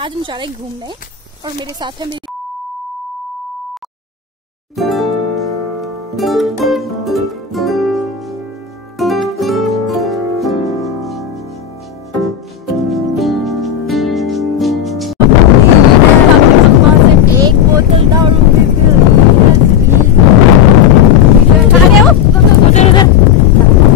आज हम जा रहे हैं घूमने और मेरे साथ है मेरी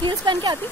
हील्स पहन के आती.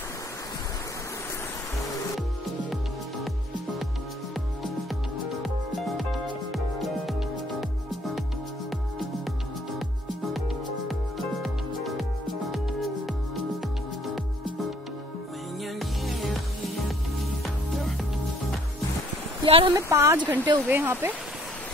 यार, हमें पाँच घंटे हो गए यहाँ पे।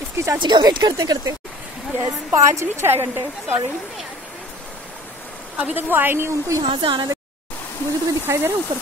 इसकी चाची का वेट करते करते। यस पाँच नहीं, छह घंटे। सॉरी अभी तक वो आए नहीं, उनको यहाँ से आना मुझे तुम्हें दिखाई दे रहा है ऊपर?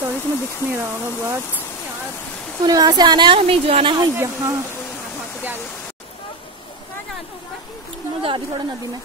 सॉरी तुम्हें दिख नहीं रहा होगा बट उन्हें वहाँ से आना है और हमें जाना है यहाँ। मैं जा रही थोड़ा नदी में।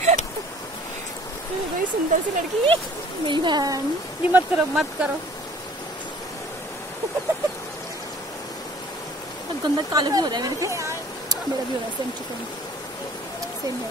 सुंदर सी लड़की मेरी बहन। ये मत करो मत करो। गंदा काले भी हो रहा है मेरे के मेरा भी हो रहा है सेम चिकन सेम है।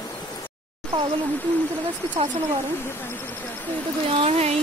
पागल होगी तू मुझे लगा इसके चाचा लगा रहे हैं। तो ये तो बयान है ही।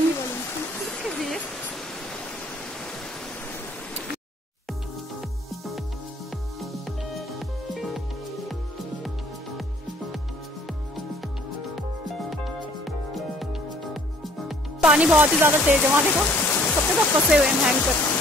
पानी बहुत ही ज़्यादा तेज है, वहाँ देखो सबके सब फंसे हुए हैं हैंग पर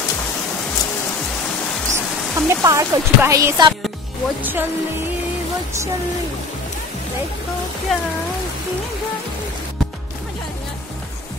हमने पार कर चुका है ये सब। वो चली वो चली। देखो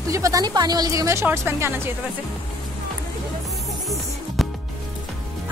तुझे पता नहीं पानी वाली जगह में शॉर्ट्स पहन के आना चाहिए था वैसे।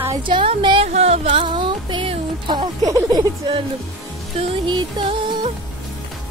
आजा मैं हवाओं पे उठा के ले चलूँ। तू ही तो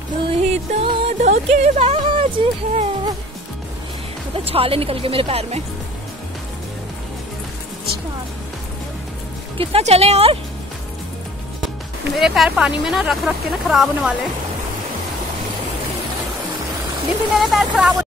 तू ही तो धोखेबाज है। मतलब छाले निकल गए मेरे पैर में। कितना चले और मेरे पैर पानी में ना रख रख के ना खराब होने वाले हैं। मेरे पैर खराब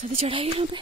बहुत ज़्यादा चढ़ाई यहाँ पे।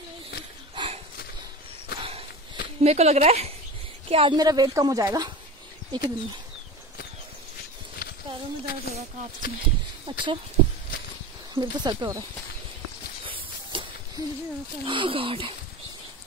मेरे को लग रहा है कि आज मेरा वेट कम हो जाएगा। एक दिन में। पैरों में दर्द हो रहा है अच्छा मेरे तो सर पे हो रहा है।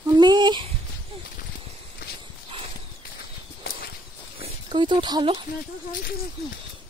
मम्मी। कोई तो उठा लो।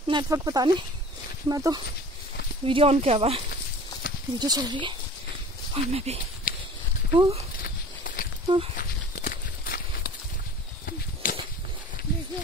नेटवर्क पता नहीं। मैं तो वीडियो ऑन किया हुआ है। वीडियो चल रही है। और मैं भी हाँ।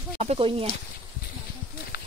यहाँ पे कोई नहीं है।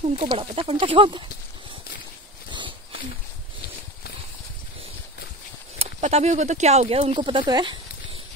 उनको बड़ा पता फंटा क्या होता पता भी होगा तो क्या हो गया, उनको पता तो है।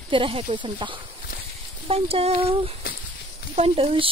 तेरा है कोई फंटा। फंटूश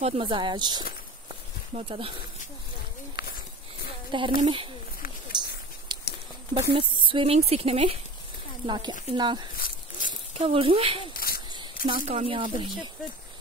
बहुत मज़ा आया आज। बहुत ज़्यादा। तैरने में। बट मैं स्विमिंग सीखने में ना क्या ना क्या बोल रही हूँ ना कामयाब रही।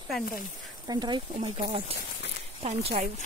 Pen drive pen drive oh my god pen drive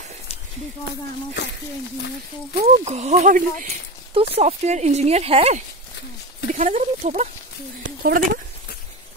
because I am software engineer तो ओ गॉड तू सॉफ्टवेयर इंजीनियर है? दिखाना जरा अपना थोपड़ा। थोपड़ा दिखा।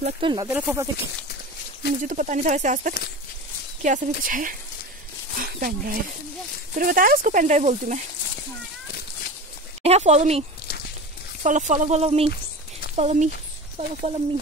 लग तो ना तेरा थोपड़ा। कुछ मुझे तो पता नहीं था वैसे आज तक कि ऐसा भी कुछ है। पेन ड्राइव तूने बताया उसको पेन ड्राइव बोलती मैं? यहाँ follow me follow follow follow me follow me follow follow me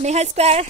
Neha square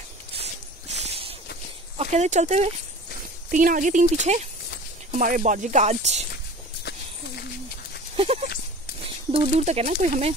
अकेले चलते हुए तीन आगे, तीन पीछे। हमारे बॉडी गार्ड दूर दूर तक है ना कोई हमें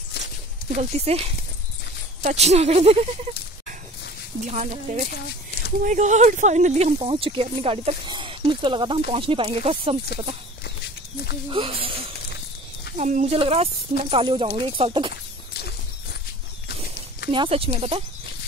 गलती से? टच ना कर दे ध्यान रखते हुए। ओ माय गॉड फाइनली हम पहुँच चुके हैं अपनी गाड़ी तक। मुझे तो लगा था हम पहुँच नहीं पाएँगे कसम से पता। हम मुझे लग रहा है मैं काले हो जाऊँगी एक साल तक। नया सच में पता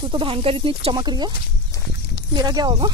तू तो भयंकर इतनी चमक रही हो। मेरा क्या होगा?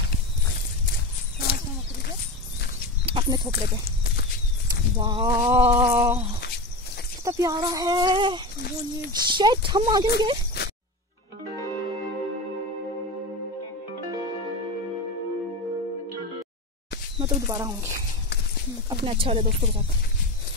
अपने थोपड़े पे। वाह कितना प्यारा है। शेट हम आगे नहीं गए मैं तो दोबारा आऊँगी। अपने अच्छे वाले दोस्तों के साथ।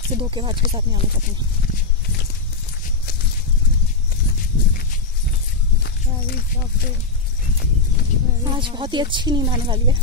से धोखेबाज के साथ नहीं आना चाहती आज बहुत ही अच्छी नींद आने वाली है।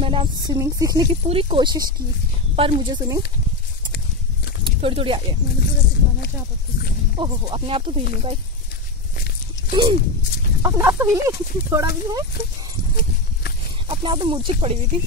मैंने आज स्विमिंग सीखने की पूरी कोशिश की, पर मुझे स्विमिंग थोड़ी थोड़ी आ गई मैंने पूरा सिखाना चाह हो, अपने आप तो पी लूँ भाई। अपने आप तो ली थोड़ा भी है। अपने आप तो मूर्छित पड़ी हुई थी।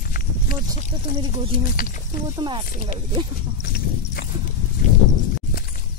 बहुत छत तो मेरी गोदी में थी। तो वो तो मैं एक्टिंग कर रही थी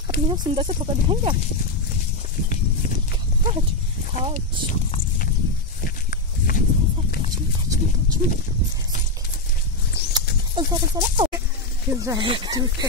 अपनी सब सुंदर से थोड़ा दिखाएँगे आप?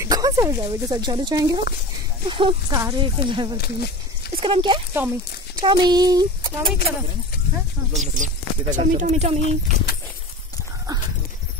कौन सा ड्राइवर के साथ जाना चाहेंगे हम। सारे ड्राइवर इसका नाम क्या है? Tommy Tommy Tommy Tommy Tommy Tommy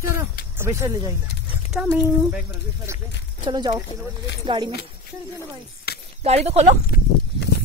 चलो ले जाएँगे। टॉमी चलो जाओ गाड़ी में। गाड़ी तो खोलो।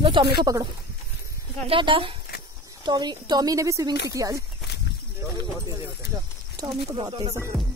लो टॉमी को पकड़ो। टाटा। टॉमी टॉमी ने भी स्विमिंग सीखी आज टॉमी को बहुत तेज है।